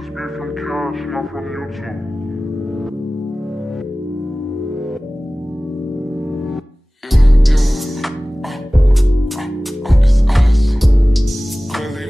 this beat from Cash, not from YouTube.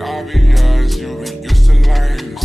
Obvious, you been used to lanes.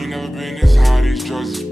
You never been this high, these drugs is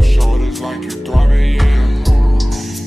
your shoulders like you thriving, yeah.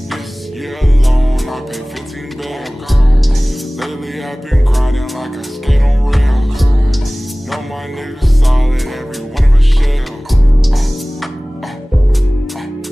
This year alone, I paid 15 bills. Lately, I've been grinding like I skate on rails. Know my niggas solid, every one of a shell.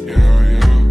Yeah, yeah.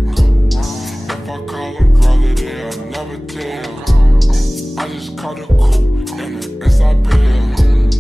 If I call brother, they'll never tell. I just caught a coupe in the inside bill.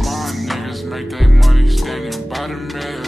My niggas make their money standing by the mill.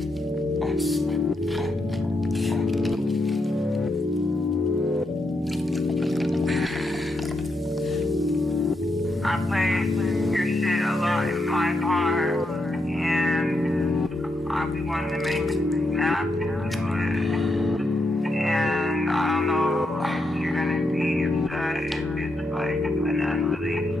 I play your shit a lot in my car, and I be wanting to make snaps to it. And I don't know if you're gonna be upset if it's like an unreleased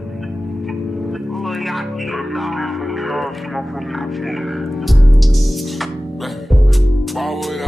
Lil Yachty song. Why would I?